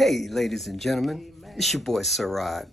Hey, ladies and gentlemen, it's your boy Sir Rod.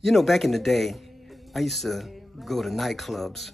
You know, back in the day, I used to go to nightclubs,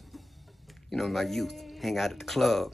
you know, in my youth, hang out at the club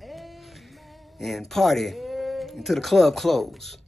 and party until the club closed.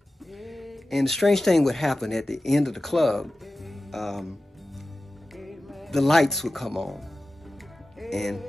And the strange thing would happen at the end of the club, um, the lights would come on. And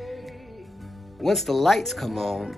once the lights come on,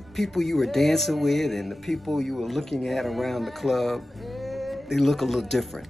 the people you were dancing with and the people you were looking at around the club, they look a little different.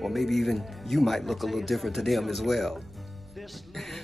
Or maybe even you might look a little different to them as well.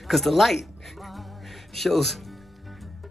Because the light shows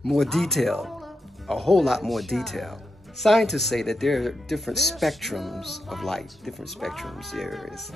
more detail, a whole lot more detail. Scientists say that there are different spectrums of light, different spectrums. There is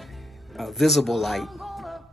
uh, visible light,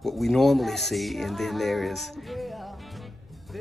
what we normally see, and then there is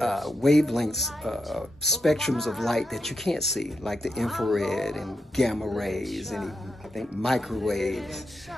uh, wavelengths, uh, spectrums of light that you can't see, like the infrared and gamma rays and even, I think microwaves.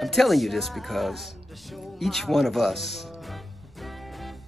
I'm telling you this because each one of us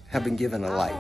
have been given a light.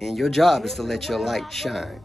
And your job is to let your light shine.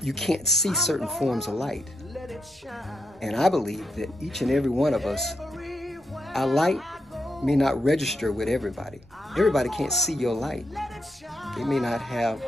You can't see certain forms of light. And I believe that each and every one of us, our light may not register with everybody. Everybody can't see your light. They may not have,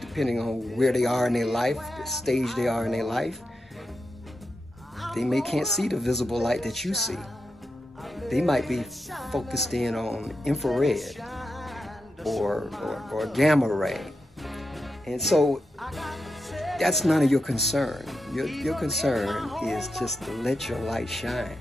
depending on where they are in their life, the stage they are in their life, they may can't see the visible light that you see. They might be focused in on infrared or, or, or gamma ray. And so that's none of your concern. Your, your concern is just to let your light shine.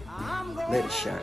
Let it shine.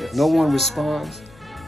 If no one responds,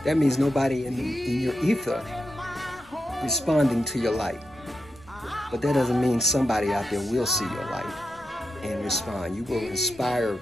that means nobody in, in your ether responding to your light. But that doesn't mean somebody out there will see your light and respond. You will inspire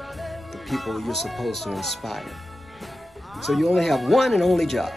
the people you're supposed to inspire. So you only have one and only job.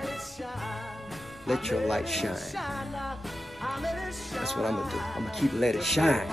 Let your light shine. That's what I'm gonna do. I'm gonna keep let it shine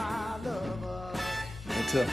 until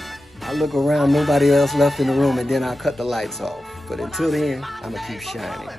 I look around, nobody else left in the room, and then I cut the lights off. But until then, I'm gonna keep shining.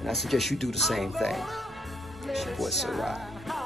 And I suggest you do the same thing. It's your boy Rod.